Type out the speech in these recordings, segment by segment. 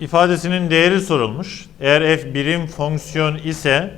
ifadesinin değeri sorulmuş. Eğer f birim fonksiyon ise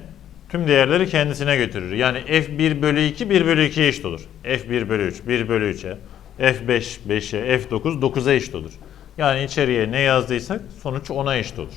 tüm değerleri kendisine götürür. Yani f1 bölü 2 1 bölü 2'ye eşit olur. f1 bölü 3 1 bölü 3'e. f5 5'e. f9 9'a eşit olur. Yani içeriye ne yazdıysak sonuç 10'a eşit olur.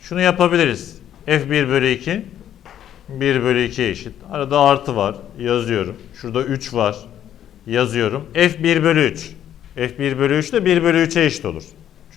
Şunu yapabiliriz. f1 bölü 2 1 bölü 2'ye eşit. Arada artı var. Yazıyorum. Şurada 3 var. Yazıyorum. f1 bölü 3. f1 bölü 3 de 1 bölü 3'e eşit olur.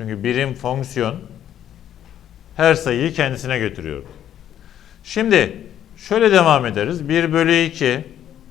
Çünkü birim fonksiyon her sayıyı kendisine götürüyor. Şimdi şöyle devam ederiz. 1 bölü 2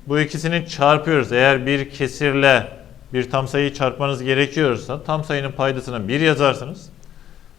bu ikisini çarpıyoruz. Eğer bir kesirle bir tam sayıyı çarpmanız gerekiyorsa tam sayının paydasına 1 yazarsınız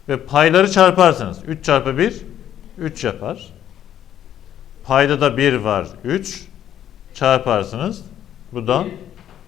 ve payları çarparsınız. 3 çarpı 1 3 yapar. Payda da 1 var 3 çarparsınız. Bu da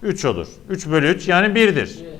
3 olur. 3 bölü 3 yani 1'dir.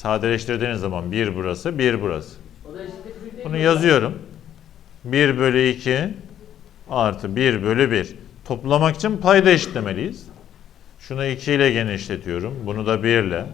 Sadeleştirdiğiniz zaman 1 burası 1 burası. Bunu yazıyorum. 1 bölü 2 artı 1 bölü 1. Toplamak için payda eşitlemeliyiz. Şunu 2 ile genişletiyorum. Bunu da 1 ile.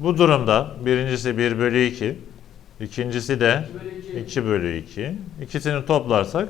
Bu durumda birincisi 1 bölü 2. ikincisi de 2 bölü 2. 2 bölü 2. İkisini toplarsak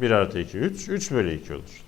1 artı 2 3. 3 bölü 2 olur.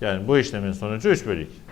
Yani bu işlemin sonucu 3 bölü 2.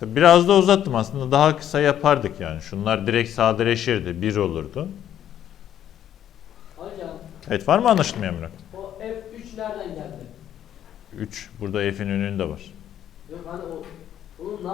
Tabii Biraz da uzattım aslında daha kısa yapardık yani. Şunlar direkt sadeleşirdi. 1 olurdu. Hocam Evet var mı anlaşılmayan Emre? o F3 nereden geldi? 3 burada f'in önünde var. Yok hani o onun ne